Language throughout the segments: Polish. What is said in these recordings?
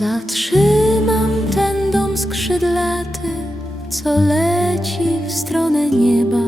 Zatrzymam co leci w stronę nieba.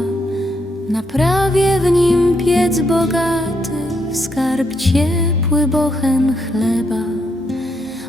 Naprawię w nim piec bogaty, skarb ciepły bochen chleba.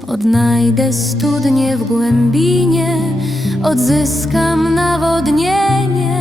Odnajdę studnie w głębinie, odzyskam nawodnienie.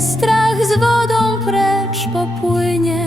Strach z wodą precz popłynie,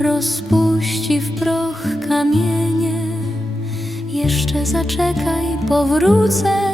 rozpuści w proch kamienie. Jeszcze zaczekaj, powrócę,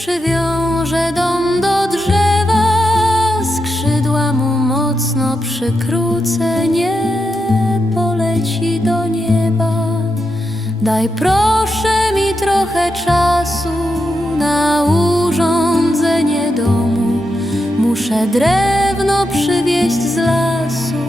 przywiążę dom do drzewa, skrzydła mu mocno przykrócę, nie poleci do nieba. Daj proszę mi trochę czasu na urządzenie domu. Muszę drewno przywieźć z lasu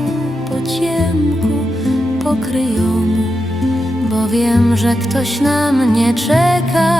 po ciemku, po kryjomu, bo wiem, że ktoś na mnie czeka.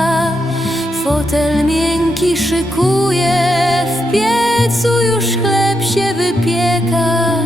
Szykuje, w piecu już chleb się wypieka,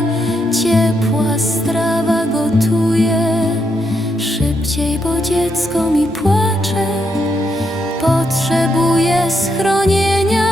ciepła strawa gotuje. Szybciej, bo dziecko mi płacze, potrzebuje schronienia.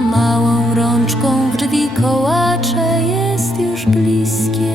Małą rączką w drzwi kołacze, jest już bliskie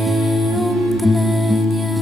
omdlenia.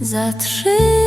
Zatrzymam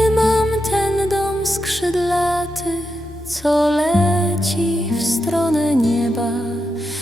co leci w stronę nieba.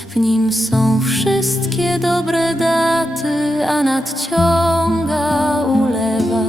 W nim są wszystkie dobre daty, a nadciąga ulewa.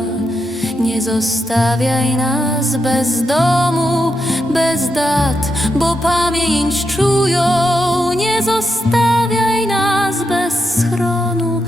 Nie zostawiaj nas bez domu, bez dat, bo pamięć czują. Nie zostawiaj nas bez schronu,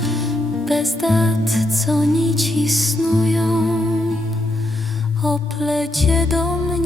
bez dat, co nici snują. Oplecie dom nić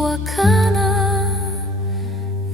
płakana,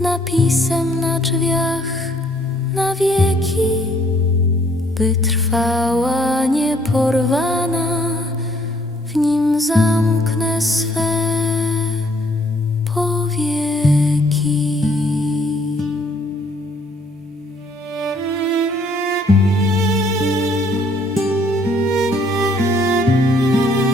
napisem na drzwiach na wieki, by trwała nieporwana, w nim zamknę